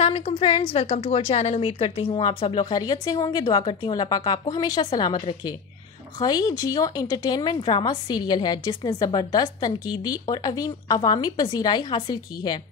वालेकुम friends, welcome to our channel. उम्मीद करती हूँ आप सब लोग खैरियत से होंगे। दुआ करती हूँ अल्लाह पाक आपको हमेशा सलामत रखे। खई जियो इंटरटेनमेंट ड्रामा सीरियल है, जिसने ज़बरदस्त तनकीदी और अवामी पजीराई हासिल की है।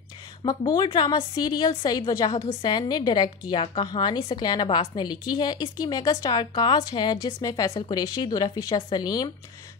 मकबूल ड्रामा सीरियल सईद वजाहत हुसैन ने डायरेक्ट किया। कहानी सकलैन अब्बास ने लिखी है। इसकी मेगा स्टार कास्ट है, जिसमें फैसल कुरेशी, दुराफिशा सलीम,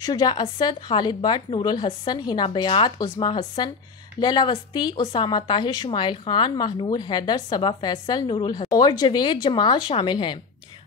शुजा असद, खालिद भट्ट, नूरुल हसन, हिना बयात, उज़मा हसन, लैला वस्ती, उसामा ताहिर, शुमाइल खान, महनूर हैदर, सबा फैसल, नूरुल हसन और जवेद जमाल शामिल हैं।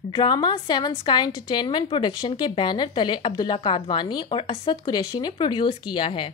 Drama Seven Sky Entertainment production के बैनर तले अब्दुल्ला कादवानी और असद कुरैशी ने प्रोड्यूस किया है।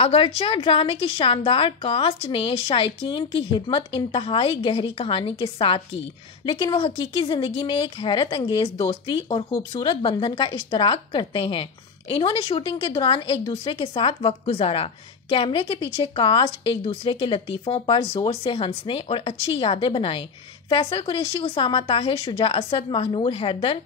अगरचा ड्रामे की शानदार कास्ट ने शायकीन की हिदमत इंतहाई गहरी कहानी के साथ की, लेकिन वो हकीकी ज़िंदगी में एक हैरत अंगेज़ दोस्ती और ख़ूबसूरत बंधन का इश्तराक करते हैं। इन्होंने शूटिंग के दौरान एक दूसरे के साथ वक्त गुजारा। कैमरे के पीछे कास्ट एक दूसरे के लतीफ़ों पर ज़ोर से हंसने और अच्छी यादें बनाए। फैसल कुरेशी, उसामा ताहिर, शुजा असद, महनूर हैदर,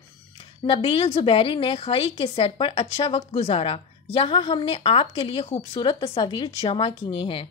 नबील ज़ुबैरी ने खई के सेट पर अच्छा वक्त गुजारा। यहाँ हमने आपके लिए खूबसूरत तस्वीर जमा किए हैं।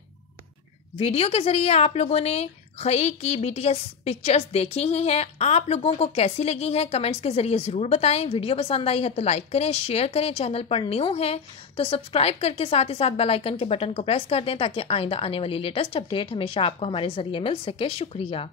वीडियो के ज़रिए आप लोगों ने खई की बीटीएस पिक्चर्स देखी ही हैं। आप लोगों को कैसी लगी हैं? कमेंट्स के ज़रिए ज़रूर बताएँ। वीडियो पसंद आई है तो लाइक करें शेयर करें। चैनल पर न्यू हैं तो सब्सक्राइब करके साथ ही साथ बेल आइकन के बटन को प्रेस कर दें ताकि आइंदा आने वाली लेटेस्ट अपडेट हमेशा आपको हमारे ज़रिए मिल सके। शुक्रिया।